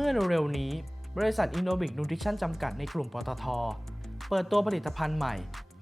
เมื่อเร็วๆนี้ บริษัท Innovic Nutrition จำกัดในกลุ่มปตท เปิดตัวผลิตภัณฑ์ใหม่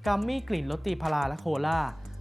กัมมี่กลิ่นรสตีพาราและโคลา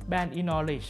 แบรนด์ Inolish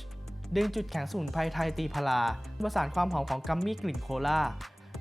ดึงจุดแข็งสมุนไพรไทยตีพาราประสานความหอมของกัมมี่กลิ่นโคลา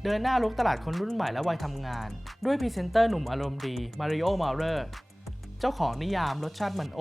เดินหน้าลุกตลาดคนรุ่นใหม่และวัยทำงาน ด้วยพรีเซนเตอร์หนุ่มอารมณ์ดีมาริโอมาเรอร์เจ้าของนิยามรสชาติมันโอ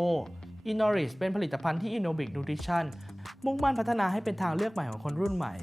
Inolish เป็นผลิตภัณฑ์ที่ Innovic Nutrition มุ่งมั่นพัฒนาให้เป็นทางเลือกใหม่ของคนรุ่นใหม่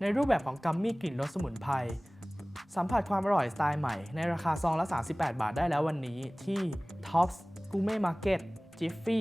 ในรูปแบบของกัมมี่กลิ่นรสสมุนไพร สัมผัสความอร่อยสไตล์ใหม่ในราคาซองละ 38 บาทได้แล้ววันนี้ที่ Tops Gourmet Market Jiffy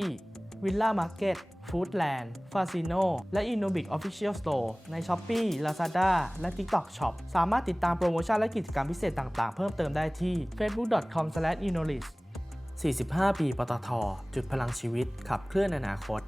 Villa Market Foodland Fasino และ Innovic Official Store ใน Shopee Lazada และ TikTok Shop สามารถติดตามโปรโมชั่นและกิจกรรมพิเศษต่างๆ เพิ่มเติมได้ที่ facebook.com/innolis 45 ปีปตท จุดพลังชีวิต ขับเคลื่อนอนาคต